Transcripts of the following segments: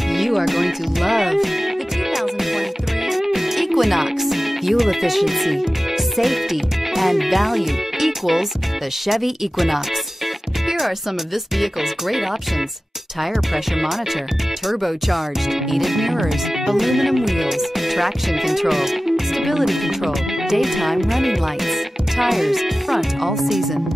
You are going to love the 2023 Equinox. Fuel efficiency, safety, and value equals the Chevy Equinox. Here are some of this vehicle's great options. Tire pressure monitor, turbocharged, heated mirrors, aluminum wheels, traction control, stability control, daytime running lights, tires, front all season,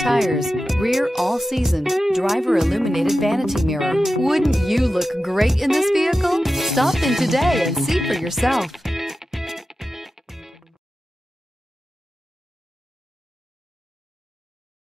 tires, rear all season, driver illuminated vanity mirror. Wouldn't you look great in this vehicle? Stop in today and see for yourself.